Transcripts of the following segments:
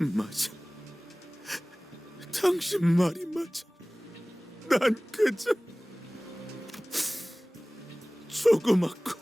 맞아. 당신 말이 맞아. 난 그저 조그맣고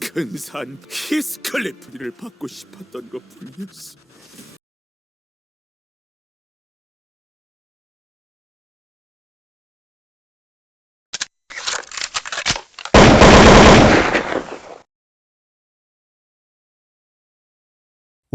근사한 히스클리프리를 받고 싶었던 것뿐이었어.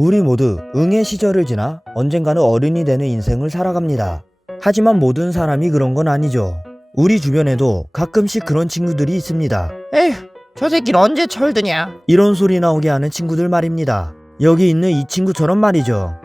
우리 모두 응의 시절을 지나 언젠가는 어른이 되는 인생을 살아갑니다. 하지만 모든 사람이 그런 건 아니죠. 우리 주변에도 가끔씩 그런 친구들이 있습니다. 에휴, 저 새끼는 언제 철드냐? 이런 소리 나오게 하는 친구들 말입니다. 여기 있는 이 친구처럼 말이죠.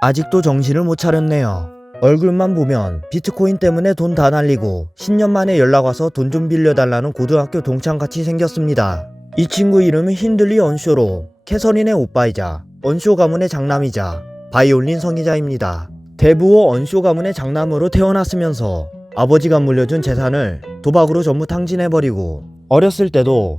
아직도 정신을 못 차렸네요. 얼굴만 보면 비트코인 때문에 돈 다 날리고 10년 만에 연락 와서 돈 좀 빌려달라는 고등학교 동창같이 생겼습니다. 이 친구 이름은 힌들리 언쇼로 캐서린의 오빠이자 언쇼 가문의 장남이자 바이올린 성의자입니다. 대부호 언쇼 가문의 장남으로 태어났으면서 아버지가 물려준 재산을 도박으로 전부 탕진해버리고 어렸을 때도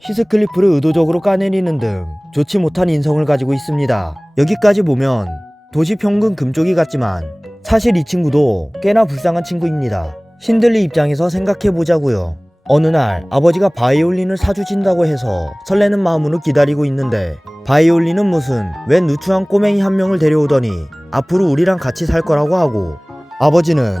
히스클리프를 의도적으로 까내리는 등 좋지 못한 인성을 가지고 있습니다. 여기까지 보면 도시 평균 금쪽이 같지만 사실 이 친구도 꽤나 불쌍한 친구입니다. 신들리 입장에서 생각해보자고요. 어느 날 아버지가 바이올린을 사주신다고 해서 설레는 마음으로 기다리고 있는데 바이올린은 무슨 웬 누추한 꼬맹이 한 명을 데려오더니 앞으로 우리랑 같이 살 거라고 하고 아버지는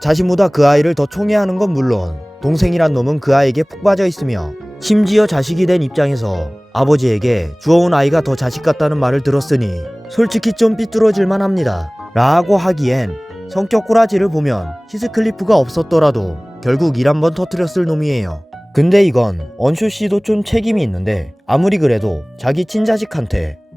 자신보다 그 아이를 더 총애하는 건 물론 동생이란 놈은 그 아이에게 푹 빠져 있으며 심지어 자식이 된 입장에서 아버지에게 주워온 아이가 더 자식 같다는 말을 들었으니 솔직히 좀 삐뚤어질만 합니다. 라고 하기엔 성격 꼬라지를 보면 히스클리프가 없었더라도 결국 일 한번 터트렸을 놈이에요. 근데 이건 언쇼 씨도 좀 책임이 있는데 아무리 그래도 자기 친자식한테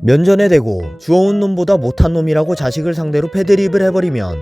면전에 대고 주워온 놈보다 못한 놈이라고 자식을 상대로 패드립을 해버리면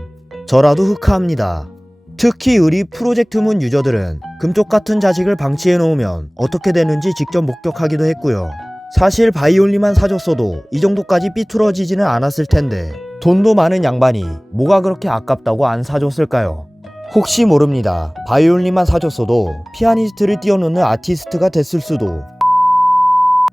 저라도 흑화합니다. 특히 우리 프로젝트문 유저들은 금쪽 같은 자식을 방치해 놓으면 어떻게 되는지 직접 목격하기도 했고요. 사실 바이올리만 사줬어도 이 정도까지 삐뚤어지지는 않았을 텐데 돈도 많은 양반이 뭐가 그렇게 아깝다고 안 사줬을까요? 혹시 모릅니다. 바이올린만 사줬어도 피아니스트를 띄워놓는 아티스트가 됐을 수도.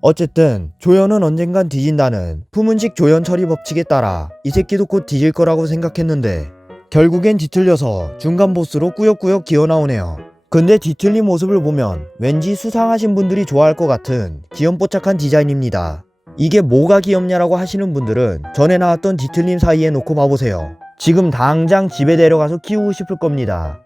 어쨌든 조연은 언젠간 뒤진다는 품은식 조연 처리 법칙에 따라 이 새끼도 곧 뒤질 거라고 생각했는데 결국엔 뒤틀려서 중간 보스로 꾸역꾸역 기어나오네요. 근데 뒤틀린 모습을 보면 왠지 수상하신 분들이 좋아할 것 같은 귀염뽀짝한 디자인입니다. 이게 뭐가 귀엽냐라고 하시는 분들은 전에 나왔던 뒤틀림 사이에 놓고 봐보세요. 지금 당장 집에 데려가서 키우고 싶을 겁니다.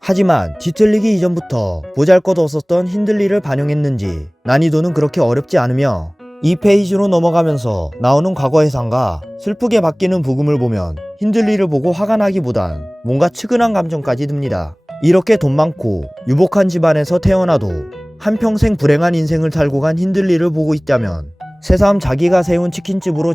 하지만 뒤틀리기 이전부터 보잘 것 없었던 힌들리를 반영했는지 난이도는 그렇게 어렵지 않으며 이 페이지로 넘어가면서 나오는 과거 해상과 슬프게 바뀌는 부금을 보면 힌들리를 보고 화가 나기보단 뭔가 측은한 감정까지 듭니다. 이렇게 돈 많고 유복한 집안에서 태어나도 한평생 불행한 인생을 살고 간 힌들리를 보고 있다면 새삼 자기가 세운 치킨집으로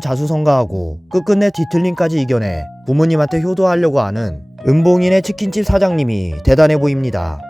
자수성가하고 끝끝내 뒤틀림까지 이겨내 부모님한테 효도하려고 하는 은봉인의 치킨집 사장님이 대단해 보입니다.